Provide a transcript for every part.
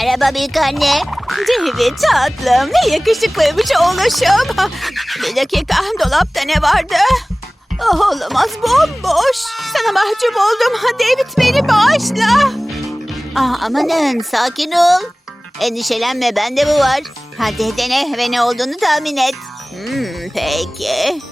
Merhaba büyük anne. David tatlım ne yakışıklıymış oğluşum. Bir dakika dolapta ne vardı? Oh, olamaz bomboş. Sana mahcup oldum. David beni bağışla. Ah, amanın sakin ol. Endişelenme bende bu var. Hadi dene ve ne olduğunu tahmin et. Hmm, peki.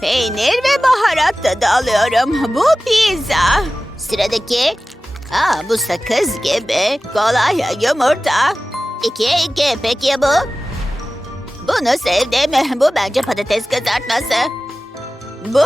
Peynir ve baharat tadı alıyorum. Bu pizza. Sıradaki Aa, bu sakız gibi. Kolay yumurta. iki iki. Peki ya bu? Bunu sevdim. Bu bence patates kızartması. Bu,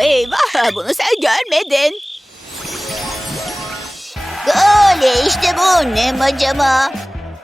eyvah bunu sen görmedin. Gol işte bu. Ne macama.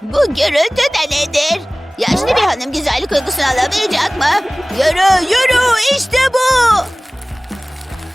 Bu gürültü de nedir? Yaşlı bir hanım güzellik uygusunu alamayacak mı? Yürü yürü işte bu.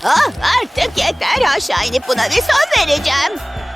Ah artık yeter aşağı inip buna bir son vereceğim.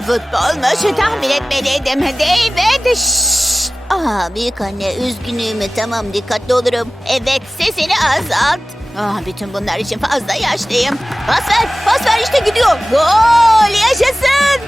Futbolmuş tahmin etmeliydim. David şşş. Aa büyük anne üzgünüm. Tamam dikkatli olurum. Evet sesini azalt. Ah, bütün bunlar için fazla yaşlıyım. Pas ver, pas ver işte gidiyor. Gol yaşasın.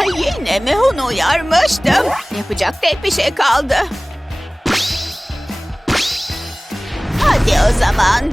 Ay yine mi onu uyarmıştım? Yapacak tek bir şey kaldı. Hadi o zaman.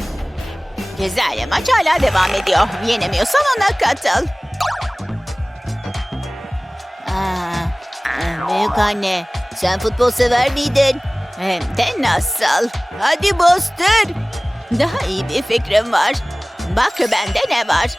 Güzel maç hala devam ediyor. Yenemiyorsan ona katıl. Aa, büyük anne sen futbol sever miydin? Hem de nasıl? Hadi Buster. Daha iyi bir fikrim var. Bak bende ne var?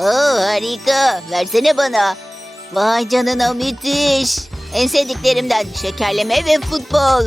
Oo harika. Versene bana. Vay canına müthiş. En sevdiklerimden şekerleme ve futbol.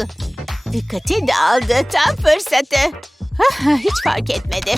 Dikkati dağıldı tam fırsatı. Hah, Hiç fark etmedi.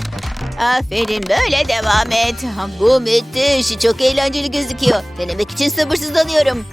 Aferin böyle devam et. Bu müthiş. Çok eğlenceli gözüküyor. Denemek için sabırsızlanıyorum.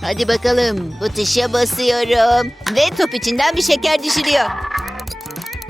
Hadi bakalım. Bu tuşa basıyorum. Ve top içinden bir şeker düşürüyor.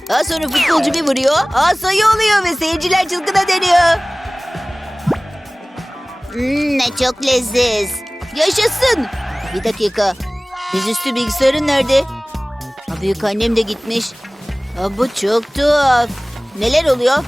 Daha sonra futbolcu bir vuruyor. Aa sayı oluyor ve seyirciler çılgına dönüyor. Hmm, ne çok leziz. Yaşasın. Bir dakika. Dizüstü bilgisayarın nerede? Ha, büyük annem de gitmiş. Ha, bu çok tuhaf. Neler oluyor?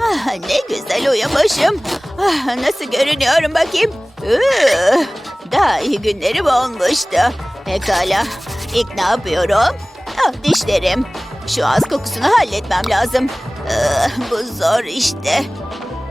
Ah, ne güzel uyumuşum. Ah, nasıl görünüyorum bakayım. Daha iyi günlerim olmuştu. Pekala. İlk ne yapıyorum? Ah, dişlerim. Şu ağız kokusunu halletmem lazım. Ah, bu zor işte.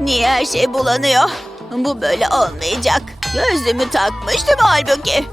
Niye her şey bulanıyor? Bu böyle olmayacak. Gözlüğümü takmıştım halbuki.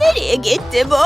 Nereye gitti bu?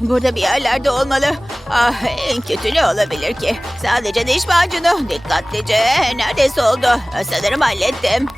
Burada bir yerlerde olmalı. Ah en kötü ne olabilir ki? Sadece diş macunu. Dikkatlice. Neredeyse oldu. Sanırım hallettim.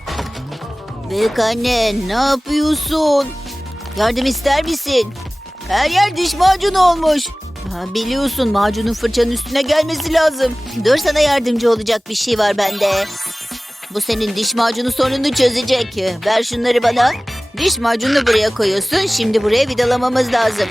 Büyük anne ne yapıyorsun? Yardım ister misin? Her yer diş macunu olmuş. Ha, biliyorsun macunun fırçanın üstüne gelmesi lazım. Dur sana yardımcı olacak bir şey var bende. Bu senin diş macunu sorununu çözecek. Ver şunları bana. Diş macununu buraya koyuyorsun. Şimdi buraya vidalamamız lazım.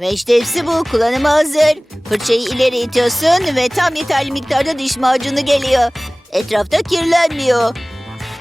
Ve işte hepsi bu. Kullanıma hazır. Fırçayı ileri itiyorsun ve tam yeterli miktarda diş macunu geliyor. Etrafta kirlenmiyor.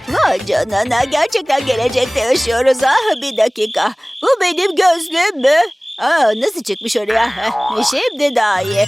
Vay canına gerçekten gelecekte yaşıyoruz. Ah bir dakika. Bu benim gözlüğüm mü? Aa, nasıl çıkmış oraya? Heh, Şimdi daha iyi.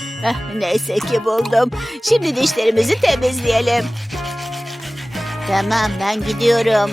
Neyse ki buldum. Şimdi dişlerimizi temizleyelim. Tamam ben gidiyorum.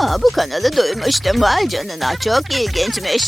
Aa, bu kanalı duymuştum. Vay canına çok ilginçmiş.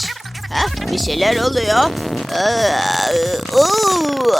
Heh, bir şeyler oluyor. Aa, uu,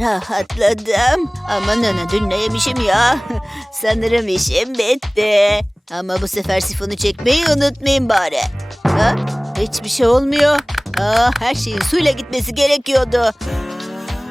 rahatladım. Aman ana dün ne yemişim ya. Sanırım işim bitti. Ama bu sefer sifonu çekmeyi unutmayın bari. Ha? Hiçbir şey olmuyor. Aa, her şeyin suyla gitmesi gerekiyordu.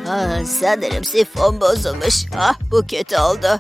Aa, sanırım sifon bozulmuş. Ah bu kötü oldu.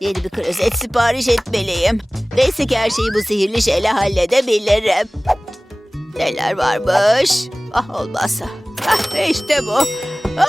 Yeni bir klozet sipariş etmeliyim. Neyse ki her şeyi bu sihirli şeyle halledebilirim. Neler varmış? Ah olmazsa. Ah işte bu.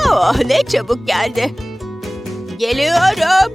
Oh, ne çabuk geldi. Geliyorum.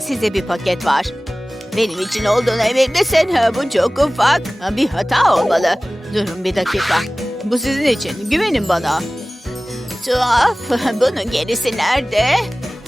Size bir paket var. Benim için olduğuna emin misin? Ha, bu çok ufak. Ha, bir hata olmalı. Durun bir dakika. Bu sizin için. Güvenin bana. Tuhaf. Bunun gerisi nerede?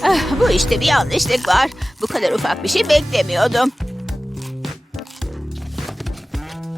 Ah, bu işte bir yanlışlık var. Bu kadar ufak bir şey beklemiyordum.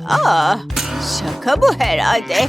Aa, şaka bu herhalde.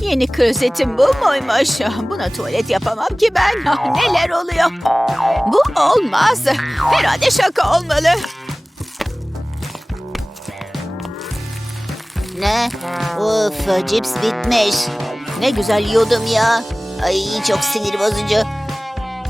Yeni klozetim bu muymuş? Buna tuvalet yapamam ki ben. Ah, Neler oluyor? Bu olmaz. Herhalde şaka olmalı. Ne? Of cips bitmiş. Ne güzel yiyordum ya. Ay çok sinir bozucu.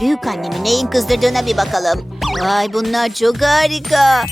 Büyük annemi neyin kızdırdığına bir bakalım. Ay bunlar çok harika.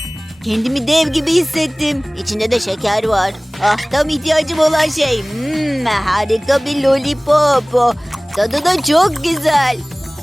Kendimi dev gibi hissettim. İçinde de şeker var. Ah tam ihtiyacım olan şey. Hmm, harika bir lollipop. Tadı da çok güzel.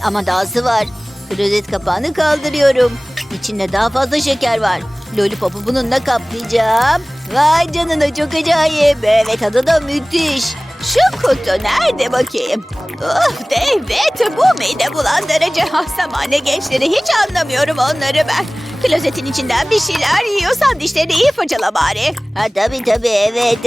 Ama dahası var. Klozet kapağını kaldırıyorum. İçinde daha fazla şeker var. Lollipop'u bununla kaplayacağım. Vay canına çok acayip. Ve tadı da müthiş. Şu kutu nerede bakayım? Oh evet bu mide bulandırıcı. Ah, Zamane gençleri hiç anlamıyorum onları ben. Klozetin içinden bir şeyler yiyorsan dişlerini iyi fırçala bari. Ha tabii tabii evet.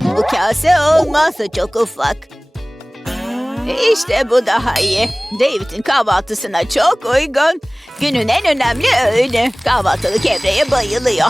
Bu kase olmazsa çok ufak. İşte bu daha iyi. David'in kahvaltısına çok uygun. Günün en önemli öğünü. Kahvaltılık evreye bayılıyor.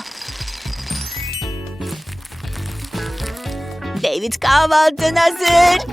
David kahvaltın hazır.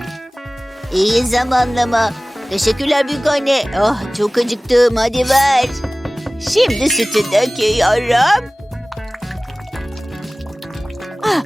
İyi zamanlama. Teşekkürler büyük anne. Ah çok acıktım hadi ver. Şimdi sütü döküyorum. Ah,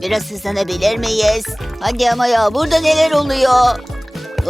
Biraz hızlanabilir miyiz? Hadi ama ya burada neler oluyor?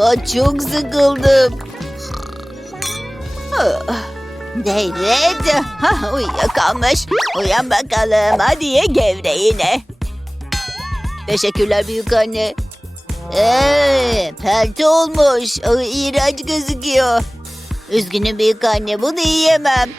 Ah, çok sıkıldım. Ah, David, ha, uyuyakalmış. Uyan bakalım, hadi ye gevreğini. Teşekkürler büyük anne. Ee, pelte olmuş. Ay, iğrenç gözüküyor. Üzgünüm büyük anne bunu yiyemem.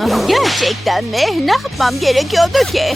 Ah, Gerçekten mi? Ne yapmam gerekiyordu ki?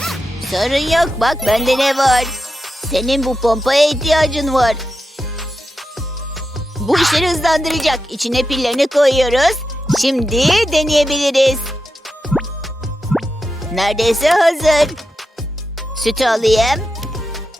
Sorun yok bak bende ne var. Senin bu pompaya ihtiyacın var. Bu işleri hızlandıracak. İçine pillerini koyuyoruz. Şimdi deneyebiliriz. Neredeyse hazır. Sütü alayım.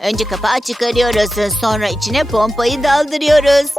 Önce kapağı çıkarıyoruz. Sonra içine pompayı daldırıyoruz.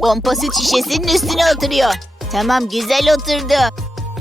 Pompa süt şişesinin üstüne oturuyor. Tamam güzel oturdu.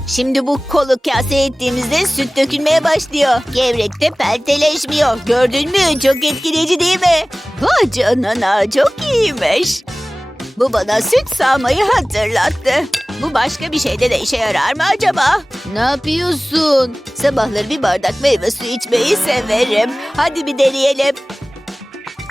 Şimdi bu kolu kaseye ettiğimizde süt dökülmeye başlıyor. Gevrekte pelteleşmiyor. Gördün mü? Çok etkileyici değil mi? Vay canına çok iyiymiş. Bu bana süt sağmayı hatırlattı. Bu başka bir şeyde de işe yarar mı acaba? Ne yapıyorsun? Sabahları bir bardak meyve suyu içmeyi severim. Hadi bir deneyelim.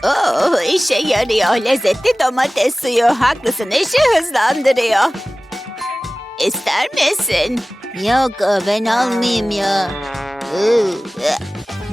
Oh, işe yarıyor. Lezzetli domates suyu. Haklısın, işi hızlandırıyor. İster misin? Yok ben almayayım ya.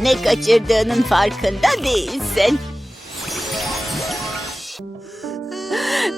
Ne kaçırdığının farkında değilsin.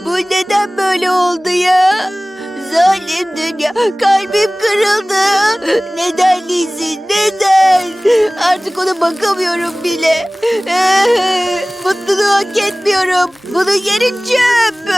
Bu neden böyle oldu ya? Zalim dünya, kalbim kırıldı. Neden Lizzie, neden? Artık ona bakamıyorum bile. Mutluluğu hak etmiyorum. Bunun yeri çöp.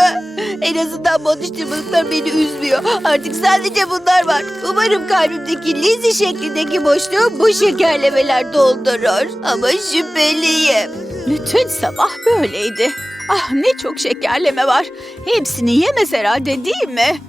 En azından bu atıştırmalıklar beni üzmüyor. Artık sadece bunlar var. Umarım kalbimdeki Lizzie şeklindeki boşluğu bu şekerlemeler doldurur. Ama şüpheliyim. Bütün sabah böyleydi. Ah ne çok şekerleme var. Hepsini yemez herhalde değil mi?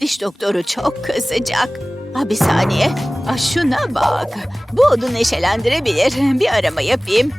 Diş doktoru çok kızacak. Ah bir saniye. Ah şuna bak. Bu onu neşelendirebilir. Bir arama yapayım.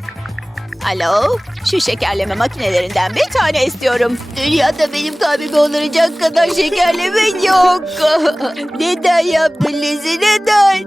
Alo, şu şekerleme makinelerinden bir tane istiyorum. Dünyada benim kalbimi onaracak kadar şekerleme yok. neden yaptın Lizzie, neden?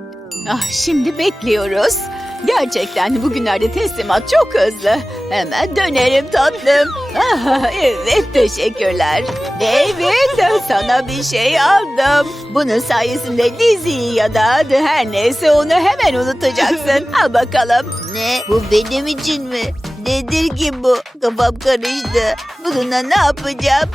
Ah, şimdi bekliyoruz. Gerçekten bugünlerde teslimat çok hızlı. Hemen dönerim tatlım. Ah, evet, teşekkürler. David, sana bir şey aldım. Bunun sayesinde Lizzie'yi ya da her neyse onu hemen unutacaksın. Al bakalım. Ne? Bu benim için mi? Nedir ki bu? Kafam karıştı. Bununla ne yapacağım?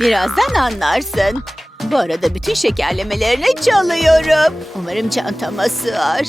Birazdan anlarsın. Bu arada bütün şekerlemelerini çalıyorum. Umarım çantama sığar.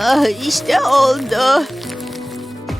Ah işte oldu.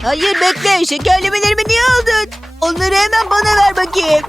Hayır bekle şekerlemelerimi niye aldın? Onları hemen bana ver bakayım.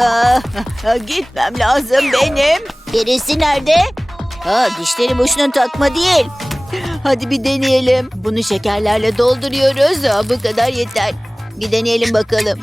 Ah, ah, gitmem lazım benim. Gerisi nerede? Ha, dişleri boşuna takma değil. Hadi bir deneyelim. Bunu şekerlerle dolduruyoruz. Ah, bu kadar yeter. Bir deneyelim bakalım.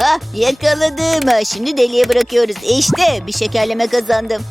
Ha yakaladım. Ha, Şimdi deliğe bırakıyoruz. İşte bir şekerleme kazandım.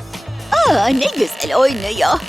Aa, ne güzel oynuyor.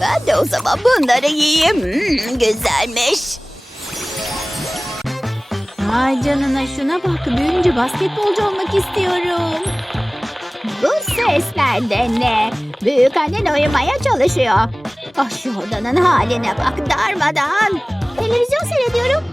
Ben de o zaman bunları yiyeyim. Hmm, güzelmiş. Ay canına şuna bak. Büyüyünce basketbolcu olmak istiyorum. Bu sesler de ne? Büyük annen uyumaya çalışıyor. Ah şu odanın haline bak darmadan. Televizyon seyrediyorum.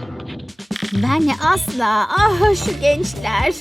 Ben de asla. Ah şu gençler.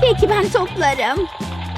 Peki ben toplarım.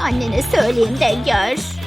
Annene söyleyeyim de gör.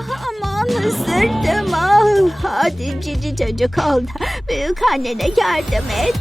Aman ısırdım. Ah, hadi cici çocuk ol da büyük annene yardım et.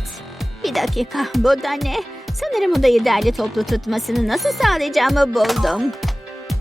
Bir dakika bu da ne? Sanırım odayı derli toplu tutmasını nasıl sağlayacağımı buldum.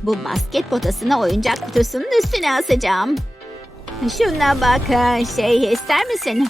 Bu basket potasını oyuncak kutusunun üstüne asacağım. Şuna bak şey ister misin?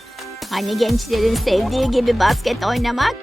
Hani gençlerin sevdiği gibi basket oynamak?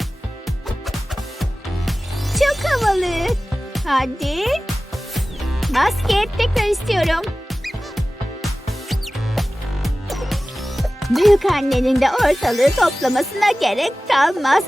Çok havalı. Hadi. Basket tekrar istiyorum. Büyük annenin de ortalığı toplamasına gerek kalmaz.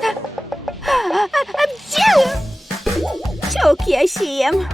Çok yaşayayım.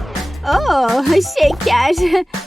Oh şeker.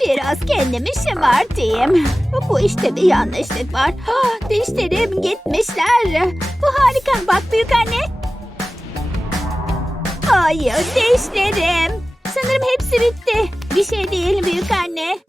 Biraz kendimi şımartayım. Bu işte bir yanlışlık var. Ah, Dişlerim gitmişler. Bu harika. Bak büyük anne. Hayır dişlerim. Sanırım hepsi bitti. Bir şey değil büyük anne.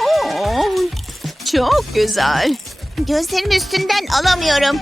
Oo, çok güzel. Gözlerimi üstünden alamıyorum.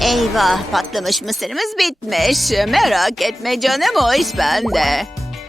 Eyvah patlamış mısırımız bitmiş. Merak etme canım o iş bende.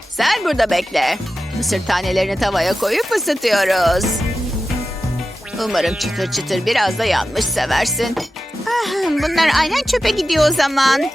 Sen burada bekle. Mısır tanelerini tavaya koyup ısıtıyoruz. Umarım çıtır çıtır biraz da yanmış seversin. Ah, bunlar aynen çöpe gidiyor o zaman.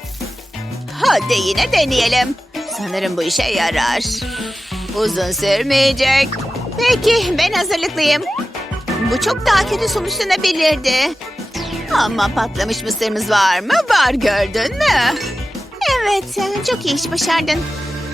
Hadi yine deneyelim. Sanırım bu işe yarar. Uzun sürmeyecek. Peki ben hazırlıklıyım. Bu çok daha kötü sonuçlanabilirdi. Ama patlamış mısırımız var mı? Var gördün mü? Evet çok iyi iş başardın.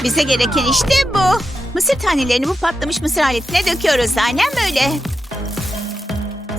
Bize gereken işte bu. Mısır tanelerini bu patlamış mısır aletine döküyoruz. Aynen böyle.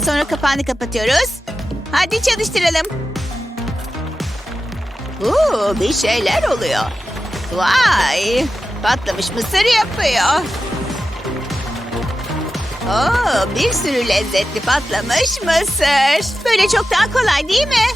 Sonra kapağını kapatıyoruz. Hadi çalıştıralım. Oo, bir şeyler oluyor. Vay! Patlamış mısır yapıyor. Oo, bir sürü lezzetli patlamış mısır. Böyle çok daha kolay değil mi?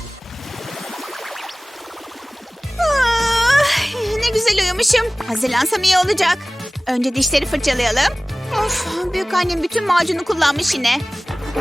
Ah, ne güzel uyumuşum. Hazırlansam iyi olacak. Önce dişleri fırçalayalım. Of, büyük annem bütün macunu kullanmış yine.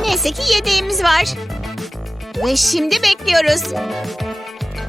Neyse ki yedeğimiz var. Ve şimdi bekliyoruz.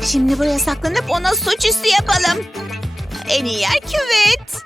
Şimdi buraya saklanıp ona suçüstü yapalım. En iyi yer küvet.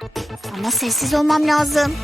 Ama sessiz olmam lazım.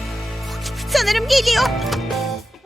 Sanırım geliyor.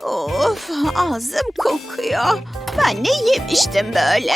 Of, ağzım kokuyor. Ben ne yemiştim böyle?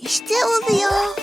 İşte oluyor.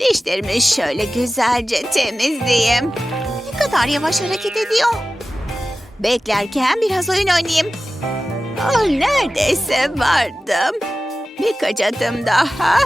Dişlerimi şöyle güzelce temizleyeyim. Ne kadar yavaş hareket ediyor. Beklerken biraz oyun oynayayım. Ah, neredeyse vardım. Birkaç adım daha.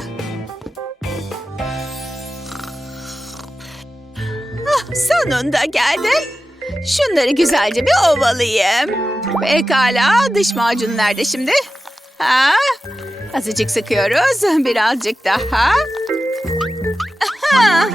Ah, sonunda geldin. Şunları güzelce bir ovalayayım. Pekala, dış macunu nerede şimdi? Ha? Azıcık sıkıyoruz, birazcık daha. Aha!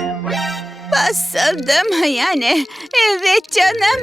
Basıldım yani. Evet canım.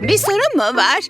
Bir sorun mu var?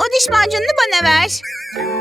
O diş macununu bana ver.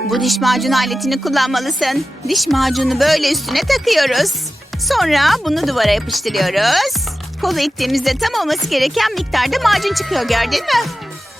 Bu diş macunu aletini kullanmalısın. Diş macunu böyle üstüne takıyoruz. Sonra bunu duvara yapıştırıyoruz. Kolu ittiğimizde tam olması gereken miktarda macun çıkıyor gördün mü?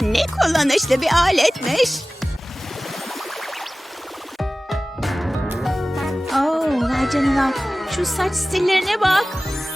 Ne kullanışlı bir aletmiş. Oo, vay. Şu saç stillerine bak.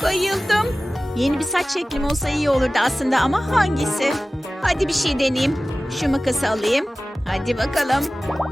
Bayıldım. Yeni bir saç şeklim olsa iyi olurdu aslında ama hangisi? Hadi bir şey deneyeyim. Şu makası alayım. Hadi bakalım.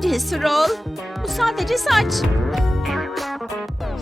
Cesur ol. Bu sadece saç.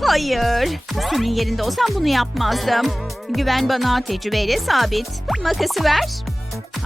Hayır. Senin yerinde olsam bunu yapmazdım. Güven bana tecrübeyle sabit. Makası ver.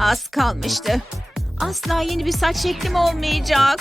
Az kalmıştı. Asla yeni bir saç şeklim olmayacak.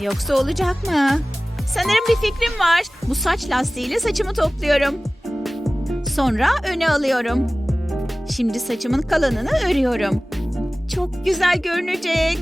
Yoksa olacak mı? Sanırım bir fikrim var. Bu saç lastiğiyle saçımı topluyorum. Sonra öne alıyorum. Şimdi saçımın kalanını örüyorum. Çok güzel görünecek.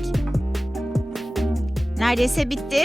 Neredeyse bitti.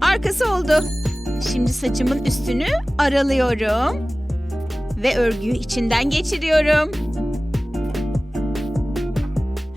Arkası oldu. Şimdi saçımın üstünü aralıyorum. Ve örgüyü içinden geçiriyorum.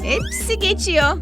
Hepsi geçiyor.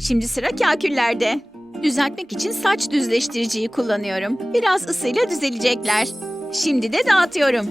Şimdi sıra kaküllerde. Düzeltmek için saç düzleştiriciyi kullanıyorum. Biraz ısıyla düzelecekler. Şimdi de dağıtıyorum.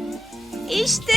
İşte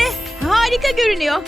harika görünüyor.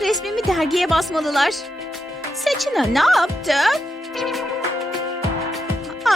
Resmimi dergiye basmalılar. Saçına ne yaptı?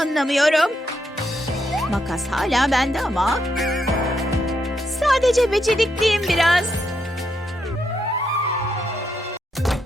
Anlamıyorum. Makas hala bende ama. Sadece becerikliyim biraz.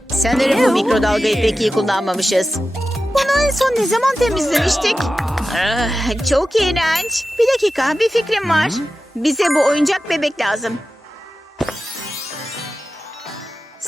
Sanırım bu mikrodalgayı pek iyi kullanmamışız. Bunu en son ne zaman temizlemiştik? Ah, çok iğrenç. Bir dakika bir fikrim var. Bize bu oyuncak bebek lazım.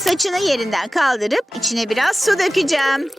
Saçını yerinden kaldırıp içine biraz su dökeceğim.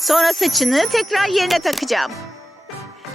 Sonra saçını tekrar yerine takacağım.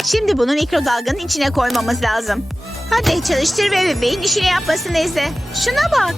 Şimdi bunu mikrodalganın içine koymamız lazım. Hadi çalıştır ve bebeğin işini yapmasını izle. Şuna bak.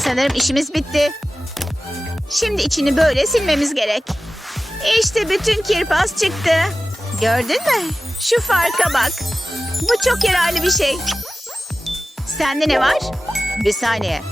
Sanırım işimiz bitti. Şimdi içini böyle silmemiz gerek. İşte bütün kirpas çıktı. Gördün mü? Şu farka bak. Bu çok yararlı bir şey. Sende ne var? Bir saniye.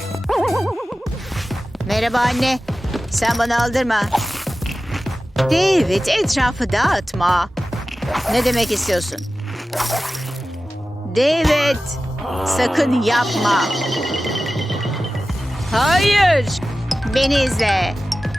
Merhaba anne. Sen bana aldırma. David etrafı dağıtma. Ne demek istiyorsun? David sakın yapma. Hayır. Beni izle.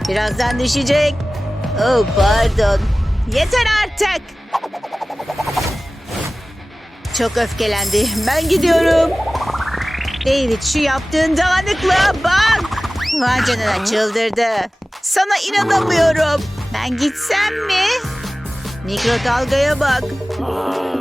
Birazdan düşecek. Oh pardon. Yeter artık. Çok öfkelendi. Ben gidiyorum. David şu yaptığın dağınıklığa bak. Vay canına çıldırdı. Sana inanamıyorum. Ben gitsem mi? Mikrodalgaya bak.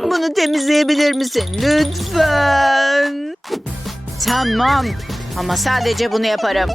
Bunu temizleyebilir misin? Lütfen. Tamam. Ama sadece bunu yaparım.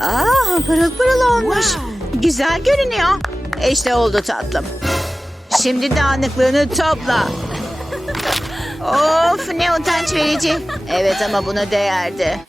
Aa, pırıl pırıl olmuş. Güzel görünüyor. İşte oldu tatlım. Şimdi dağınıklığını topla. Of ne utanç verici. Evet ama buna değerdi.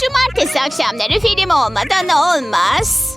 Cumartesi akşamları film olmadan olmaz.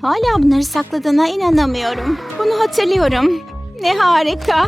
Hala bunları sakladığına inanamıyorum. Bunu hatırlıyorum. Ne harika.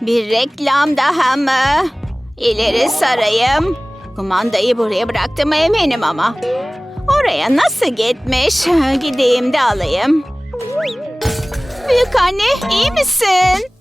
Bir reklam daha mı? İleri sarayım. Kumandayı buraya bıraktığıma eminim ama. Oraya nasıl gitmiş? Gideyim de alayım. Büyük anne iyi misin?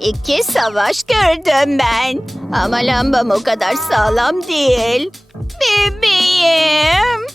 İki savaş gördüm ben. Ama lambam o kadar sağlam değil. Bebeğim.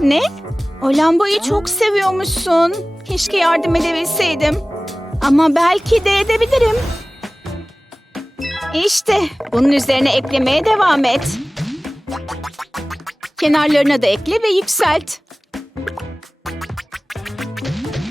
Ne? O lambayı çok seviyormuşsun. Keşke yardım edebilseydim. Ama belki de edebilirim. İşte bunun üzerine eklemeye devam et. Kenarlarına da ekle ve yükselt.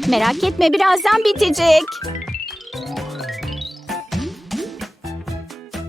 Merak etme birazdan bitecek.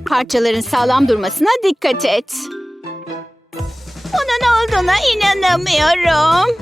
Parçaların sağlam durmasına dikkat et. Onun olduğuna inanamıyorum.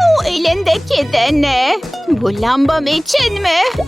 O elindeki de ne? Bu lambam için mi?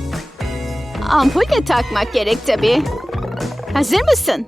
Ampul de takmak gerek tabii. Hazır mısın?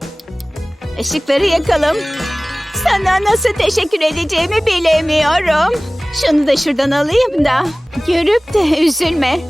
Işıkları yakalım. Sana nasıl teşekkür edeceğimi bilemiyorum. Şunu da şuradan alayım da. Görüp de üzülme.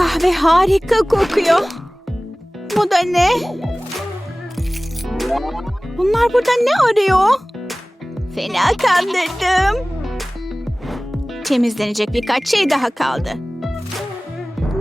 Kahve harika kokuyor. Bu da ne? Bunlar burada ne arıyor? Fena kandırdım. Temizlenecek birkaç şey daha kaldı.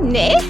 Ne?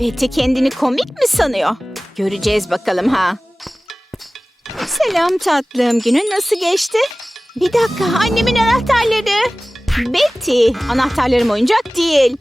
Betty kendini komik mi sanıyor? Göreceğiz bakalım ha. Selam tatlım. Günün nasıl geçti? Bir dakika annemin anahtarları. Betty anahtarlarım oyuncak değil.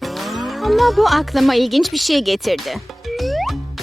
Ama bu aklıma ilginç bir şey getirdi.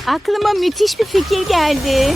Aklıma müthiş bir fikir geldi.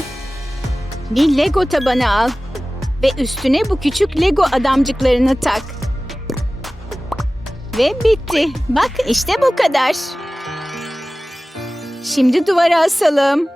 Bir Lego tabanı al. Ve üstüne bu küçük Lego adamcıklarını tak. Ve bitti. Bak işte bu kadar. Şimdi duvara asalım.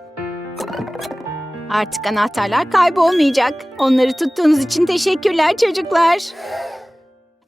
Artık anahtarlar kaybolmayacak. Onları tuttuğunuz için teşekkürler çocuklar.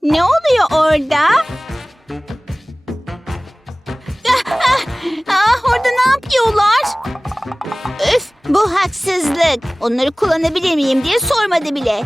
Ne oluyor orada? Orada ne yapıyorlar? Öf, bu haksızlık. Onları kullanabilir miyim diye sormadı bile.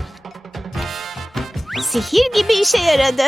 Sihir gibi işe yaradı.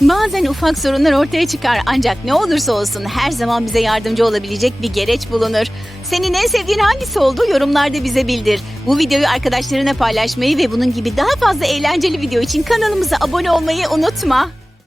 Bazen ufak sorunlar ortaya çıkar ancak ne olursa olsun her zaman bize yardımcı olabilecek bir gereç bulunur. Senin en sevdiğin hangisi oldu yorumlarda bize bildir. Bu videoyu arkadaşlarına paylaşmayı ve bunun gibi daha fazla eğlenceli video için kanalımıza abone olmayı unutma.